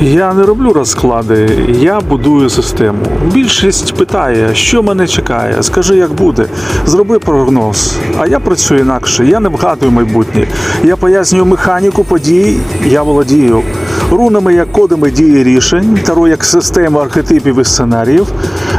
Я не роблю розклади, я будую систему. Більшість питає, що мене чекає. Скажи, як буде. Зроби прогноз. А я працюю інакше. Я не вгадую майбутнє. Я пояснюю механіку подій, я володію. Рунами як кодами дії рішень, таро як система архетипів і сценаріїв,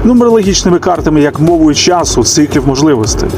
нумерологічними картами як мовою часу, циклів можливостей.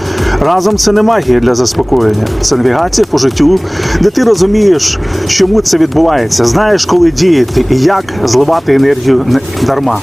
Разом це не магія для заспокоєння, це навігація по життю, де ти розумієш, чому це відбувається, знаєш, коли діяти і як зливати енергію не дарма.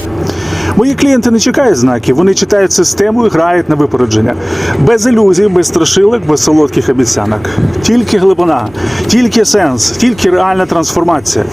Мої клієнти не чекають знаків, вони читають систему і грають на випередження. Без ілюзій, без страшилок, без солодких обіцянок. Тільки глибина, тільки сенс, тільки реальна трансформація.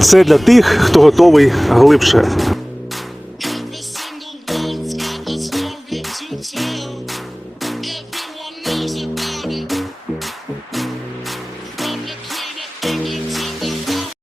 Це для тих, хто готовий глибше.